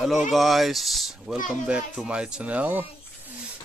Hello guys, welcome back to my channel.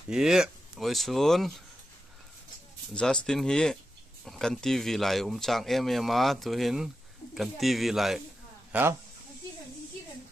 Here, oi soon. Justin here, kan TV lại um chang em em tu hin kan TV lại. Ha?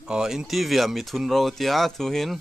Oh, in TV à mi thun ro tia tu hin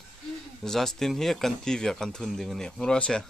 Justin here kan TV kan thun ding ni. Mura se.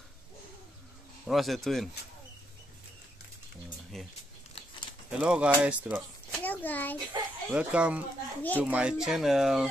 Mura se tu hin. Here. Hello guys, Hello guys. welcome to my channel.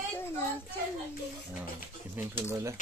Kim Hing Thun rồi đấy.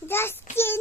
Justin,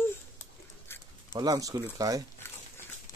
Có làm school cái.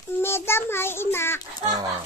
Madam hai ina. À,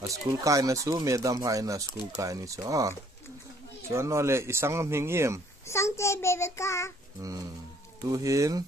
à school cái na su madam hai na school cái ni so. À, cho nó le isang hing im. Sang te bebe ka. Hmm. Tu hin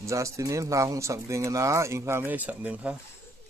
Justin in la hong sak ding na ing la me sak ding ha.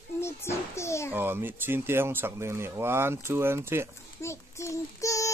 Mi chin te. Oh, mi chin te hong sak ding ni. One, two and three. Mi chin te.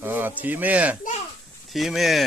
啊甜面提面